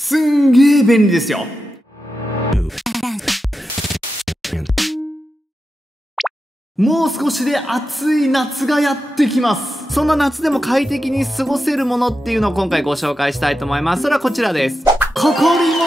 すんげー便利ですよ。もう少しで暑い夏がやってきます。そんな夏でも快適に過ごせるものっていうのを今回ご紹介したいと思います。それはこちらです。ココリモ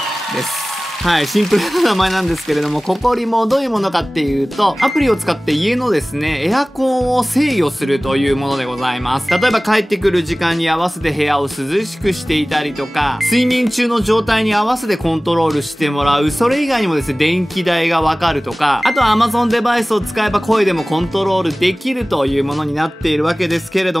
です。はい、シンプルな名前なんですけれども、ココリもどういうものかっていうと、アプリを使って家のですね、エアコンを制御するというものでございます。例えば帰ってくる時間に合わせて部屋を涼しくしていたりとか、睡眠中の状態に合わせてコントロールしてもらう。それ以外にもですね、電気代がわかるとか、あとは Amazon デバイスを使えば声でもコントロールできるというものになっているわけですけれど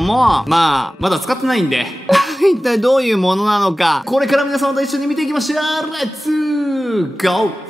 も、まあ、まだ使ってないんで、一体どういうものなのか、これから皆様と一緒に見ていきましょうレッツ高。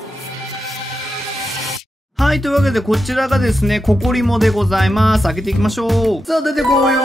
はい、というわけでこちらがですね、ココリモでございます。開けていきましょう。さあ、出てこうよ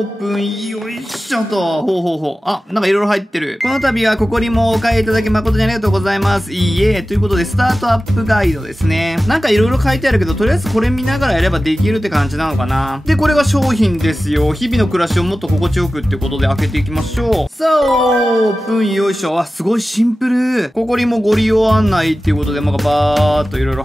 オープン、よいしょと。ほうほうほう。あ、なんかいろいろ入ってる。この度はココリモお買いいただき誠にありがとうございます。いいえ。ということで、スタートアップガイドですね。なんかいろいろ書いてあるけど、とりあえずこれ見ながらやればできるって感じなのかな。で、これが商品ですよ。日々の暮らしをもっと心地よくってことで開けていきましょう。さあ、オープン、よいしょ。あ、すごいシンプル。ココリモご利用案内っていうことで、なんかバーっといろいろ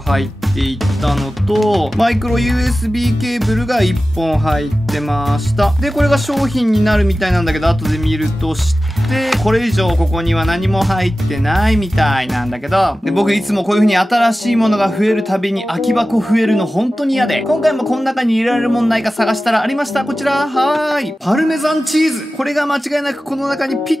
入ってていったのとマイクロ USB ケーブルが1本入ってました。でこれが商品になるみたいなんだけど後で見るとしてこれ以上ここには何も入ってないみたいなんだけどで僕いつもこういう風に新しいものが増えるたびに空き箱増えるの本当に嫌で今回もこの中に入れられるもんないか探したらありました。こちらはーい。パルメザンチーズ。これが間違いなくこの中にぴっ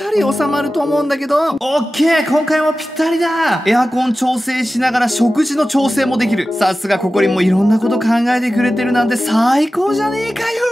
たり収まると思うんだけど。オッケー今回もぴったりだ。エアコン調整しながら食事の調整もできる。さすがここにもいろんなこと考えてくれてるなんて最高じゃねえかよ。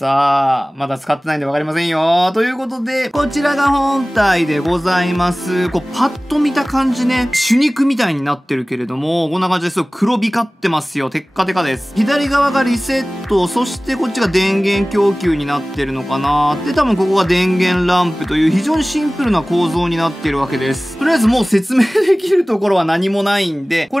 さあ、まだ使ってないんで分かりませんよ。ということで、こちらが本体でございます。こう、パッと見た感じね、手肉みたいになってるけれども、こんな感じですよ。黒光ってますよ。テッカテカです。左側がリセット、そしてこっちが電源供給になってるのかな。で、多分ここが電源ランプという非常にシンプルな構造になってるわけです。とりあえずもう説明できるところは何もないんで、こ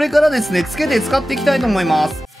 れからですね、つけて使っていきたいと思います。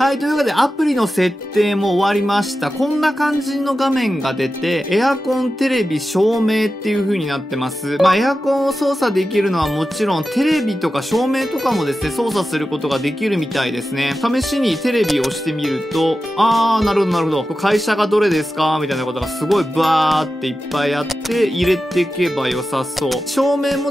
はい、というわけでアプリの設定も終わりました。こんな感じの画面が出て、エアコン、テレビ、照明っていう風になってます。まあ、エアコンを操作できるのはもちろん、テレビとか照明とかもですね、操作することができるみたいですね。試しにテレビを押してみると、あー、なるほど、なるほど。会社がどれですか？みたいなことがすごいバーっていっぱいあって、入れていけば良さそう。照明も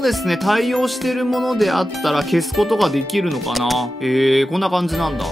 ですね、対応してるものであったら消すことができるのかなえー、こんな感じなんだ。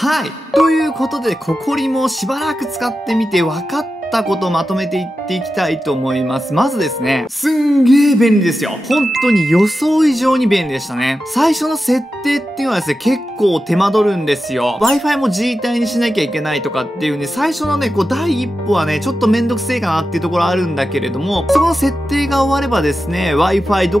はい。ということで、ココリもしばらく使ってみて分かったたことをまとめていっていきたいと思います。まずですね、すんげー便利ですよ。本当に予想以上に便利でしたね。最初の設定っていうのはですね、結構手間取るんですよ。Wi-Fi も自体にしなきゃいけないとかっていうね、最初のね、こう第一歩はね、ちょっとめんどくせえかなっていうところあるんだけれども、その設定が終わればですね、Wi-Fi ど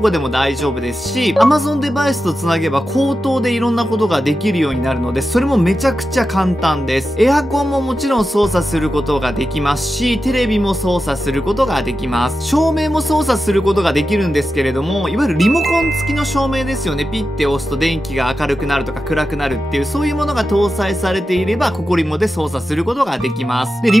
こでも大丈夫ですし、Amazon デバイスとつなげば口頭でいろんなことができるようになるので、それもめちゃくちゃ簡単です。エアコンももちろん操作することができますし、しテレビも操作することができます。照明も操作することができるんですけれども、いわゆるリモコン付きの照明ですよね。ピッて押すと電気が明るくなるとか暗くなるっていう、そういうものが搭載されていれば、ココリモで操作することができます。で、リ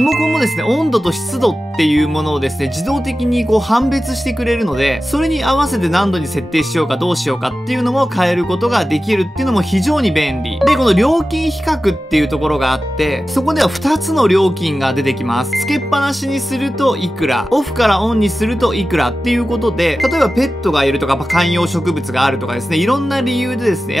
モコンもですね、温度と湿度っていうものをですね、自動的にこう判別してくれるので、それに合わせて何度に設定しようかどうしようかっていうのも変えることができるっていうのも非常に便利。で、この料金比較っていうところがあって、そこでは2つの料金が出てきます。つけっぱなしにするといくら、オフからオンにするといくらっていうことで、例えばペットがいるとか、観葉植物があるとかですね、いろんな理由でですね、エ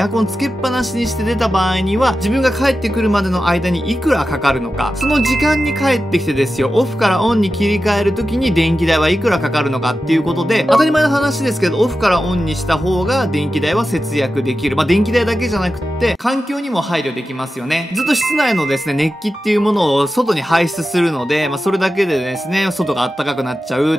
アコンつけっぱなしにして出た場合には、自分が帰ってくるまでの間にいくらかかるのか、その時間に帰ってきてですよ、オフからオンに切り替える時に電気代はいくらかかるのかっていうことで、当たり前の話ですけど、オフからオンにした方が電気代は節約できる。まあ、電気代だけじゃなくって、環境にも配慮できますよね。ずっと室内のですね、熱気っていうものを外に排出するので、まあ、それだけでですね、外が暖かくなっちゃう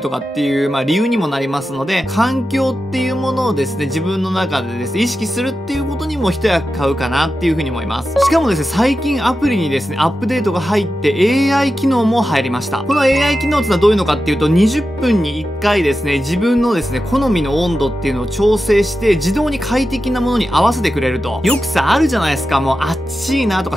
とかっていう、まあ、理由にもなりますので、環境っていうものをですね、自分の中でですね、意識するっていうことにも一役買うかなっていうふうに思います。しかもですね、最近アプリにですね、アップデートが入って AI 機能も入りました。この AI 機能ってのはどういうのかっていうと、20分に1回ですね、自分のですね、好みの温度っていうのを調整して、自動に快適なものに合わせてくれると。よくさ、あるじゃないですか、もう暑しいなとか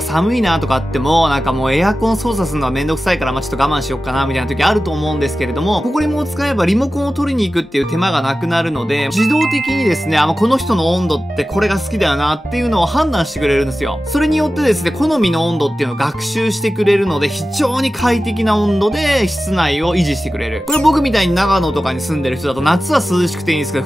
寒いなとかあっても、なんかもうエアコン操作するのはめんどくさいから、まあ、ちょっと我慢しよっかなみたいな時あると思うんですけれども、ここリモを使えばリモコンを取りに行くっていう手間がなくなるので、自動的にですね、あの、この人の温度ってこれが好きだよなっていうのを判断してくれるんですよ。それによってですね、好みの温度っていうのを学習してくれるので、非常に快適な温度で室内を維持してくれる。これ僕みたいに長野とかに住んでる人だと夏は涼しくていいんですけど、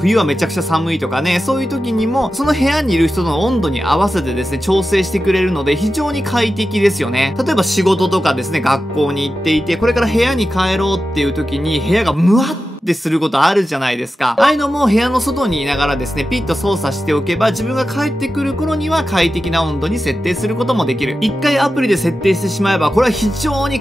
冬はめちゃくちゃ寒いとかね、そういう時にも、その部屋にいる人の温度に合わせてですね、調整してくれるので、非常に快適ですよね。例えば仕事とかですね、学校に行っていて、これから部屋に帰ろうっていう時に、部屋がムワッってすることあるじゃないですか。ああいうのも部屋の外にいながらですね、ピッと操作しておけば自分が帰ってくる頃には快適な温度に設定することもできる。一回アプリで設定してしまえば、これは非常に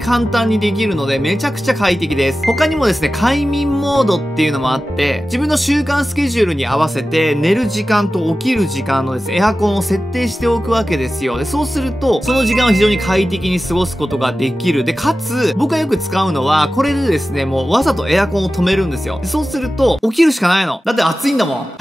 簡単にできるのでめちゃくちゃ快適です。他にもですね、快眠モードっていうのもあって、自分の習慣スケジュールに合わせて寝る時間と起きる時間のですね、エアコンを設定しておくわけですよ。で、そうすると、その時間を非常に快適に過ごすことができる。で、かつ、僕がよく使うのは、これでですね、もうわざとエアコンを止めるんですよ。そうすると、起きるしかないの。だって暑いんだもん。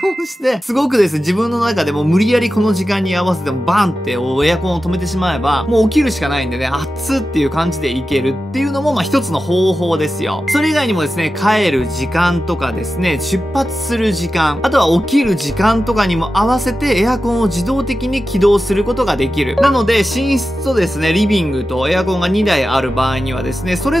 こうして、すごくですね、自分の中でも無理やりこの時間に合わせてもバンってエアコンを止めてしまえば、もう起きるしかないんでね、暑っていう感じでいけるっていうのも、まあ一つの方法ですよ。それ以外にもですね、帰る時間とかですね、出発する時間、あとは起きる時間とかにも合わせてエアコンを自動的に起動することができる。なので、寝室とですね、リビングとエアコンが2台ある場合にはですね、それ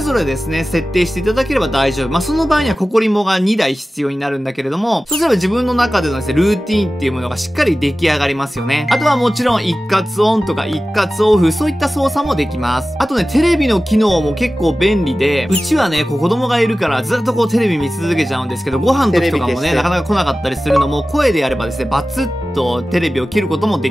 ぞれですね、設定していただければ大丈夫。まあその場合にはココリモが2台必要になるんだけれども、そうすれば自分の中でのですね、ルーティーンっていうものがしっかり出来上がりますよね。あとはもちろん一括オンとか一括オフ、そういった操作もできます。あとね、テレビの機能も結構便利で、うちはね、こう子供がいるからずっとこうテレビ見続けちゃうんですけど、ご飯の時とかもね、なかなか来なかったりするのも、声でやればですね、バツッとテレビを切ることもで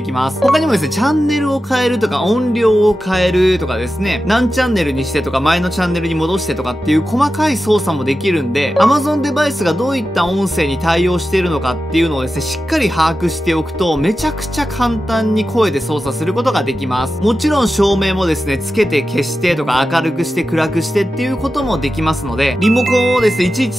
きます。他にもですね、チャンネルを変えるとか、音量を変えるとかですね、何チャンネルにしてとか、前のチャンネルに戻してとかっていう細かい操作もできるんで、Amazon デバイスがどういった音声に対応しているのかってっていうのをですね、しっかり把握しておくと、めちゃくちゃ簡単に声で操作することができます。もちろん照明もですね、つけて消してとか明るくして暗くしてっていうこともできますので、リモコンをですね、いちいち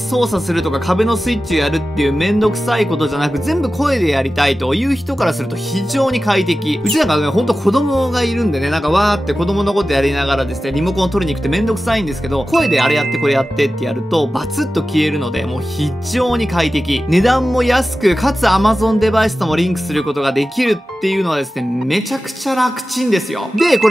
操作するとか壁のスイッチをやるっていうめんどくさいことじゃなく、全部声でやりたいという人からすると非常に快適。うちなんかね、ほんと子供がいるんでね、なんかわーって子供のことやりながらですね、リモコンを取りに行くってめんどくさいんですけど、声であれやってこれやってってやると、バツッと消えるので、もう非常に快適。値段も安く、かつ Amazon デバイスともリンクすることができるっていうのはですね、めちゃくちゃ楽ちんですよ。で、こ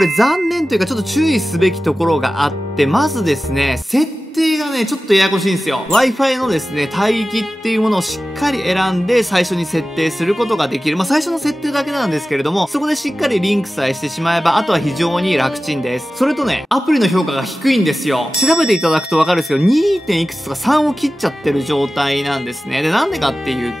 れ残念というかちょっと注意すべきところがあって、まずですね、設定がね、ちょっとややこしいんですよ。Wi-Fi のですね、帯域っていうものをしっかり選んで最初に設定することができる。まあ、最初の設定だけなんですけれども、そこでしっかりリンクさえしてしまえば、あとは非常に楽ちんです。それとね、アプリの評価が低いんですよ。調べていただくとわかるんですけど、2. 点いくつとか3を切っちゃってる状態なんですね。で、なんでかっていう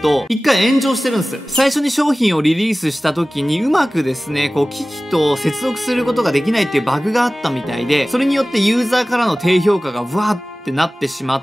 と、一回炎上してるんです。最初に商品をリリースした時に、うまくですね、こう、機器と接続することができないっていうバグがあったみたいで、それによってユーザーからの低評価がわーっってなってしまっ、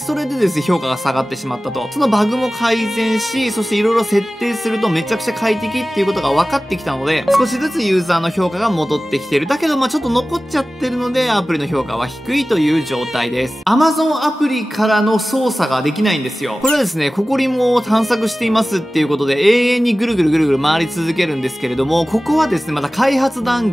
それでですね、評価が下がってしまったと。そのバグも改善し、そして色々設定するとめちゃくちゃ快適っていうことが分かってきたので、少しずつユーザーの評価が戻ってきてる。だけど、まあちょっと残っちゃってるので、アプリの評価は低いという状態です。Amazon アプリからの操作ができないんですよ。これはですね、ココリモを探索していますっていうことで、永遠にぐるぐるぐるぐる回り続けるんですけれども、ここはですね、まだ開発段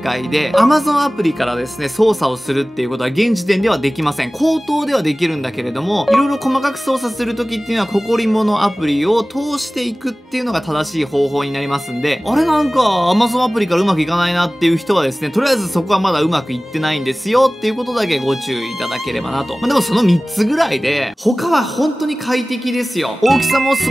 階で、Amazon アプリからですね、操作をするっていうことは現時点ではできません。口頭ではできるんだけれども、いろいろ細かく操作するときっていうのは、ココリモのアプリを通していくっていうのが正しい方法になりますんで、あれなんか Amazon アプリからうまくいかないなっていう人はですね、とりあえずそこはまだうまくいってないんですよっていうことだけご注意いただければなと。まあ、でもその3つぐらいで、他は本当に快適ですよ。大きさもす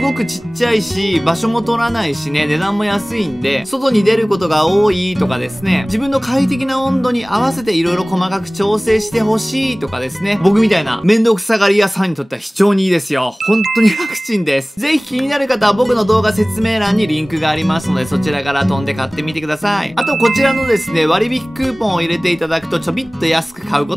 ごくちっちゃいし、場所も取らないしね、値段も安いんで、外に出ることが多いとかですね、自分の快適な温度に合わせて色々細かく調整してほしいとかですね、僕みたいな面倒くさがり屋さんにとっては非常にいいですよ。本当に楽ちんです。ぜひ気になる方は僕の動画説明欄にリンクがありますので、そちらから飛んで買ってみてください。あと、こちらのですね、割引クーポンを入れていただくとちょびっと安く買うこ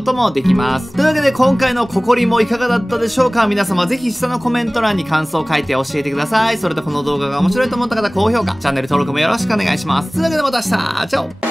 ともできます。というわけで今回のココリもいかがだったでしょうか？皆様ぜひ下のコメント欄に感想を書いて教えてください。それでこの動画が面白いと思った方、高評価、チャンネル登録もよろしくお願いします。というわけでまた明日、チャオ